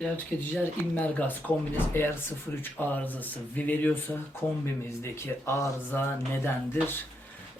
Değerli tüketiciler İmmergaz kombiniz eğer 03 arızası veriyorsa kombimizdeki arıza nedendir?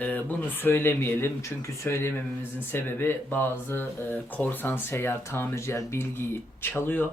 Ee, bunu söylemeyelim çünkü söylemememizin sebebi bazı e, korsan seyyar tamirciler bilgiyi çalıyor.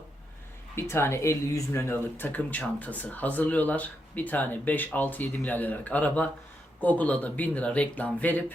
Bir tane 50-100 milyon liralık takım çantası hazırlıyorlar. Bir tane 5-6-7 milyar liralık araba. Google'a da 1000 lira reklam verip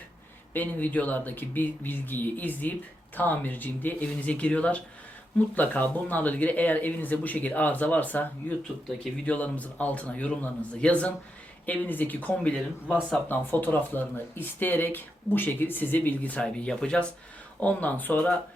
benim videolardaki bi- bilgiyi izleyip tamirciyim diye evinize giriyorlar. Mutlaka bunlarla ilgili eğer evinizde bu şekilde arıza varsa YouTube'daki videolarımızın altına yorumlarınızı yazın. Evinizdeki kombilerin WhatsApp'tan fotoğraflarını isteyerek bu şekilde size bilgi sahibi yapacağız. Ondan sonra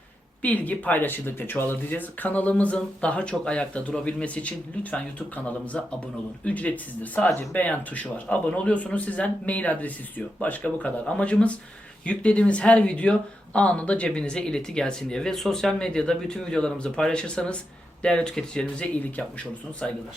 bilgi paylaşıldıkça çoğalacağız. Kanalımızın daha çok ayakta durabilmesi için lütfen YouTube kanalımıza abone olun. Ücretsizdir. Sadece beğen tuşu var. Abone oluyorsunuz sizden mail adresi istiyor. Başka bu kadar. Amacımız yüklediğimiz her video anında cebinize ileti gelsin diye. Ve sosyal medyada bütün videolarımızı paylaşırsanız değerli tüketicilerimize iyilik yapmış olursunuz. Saygılar.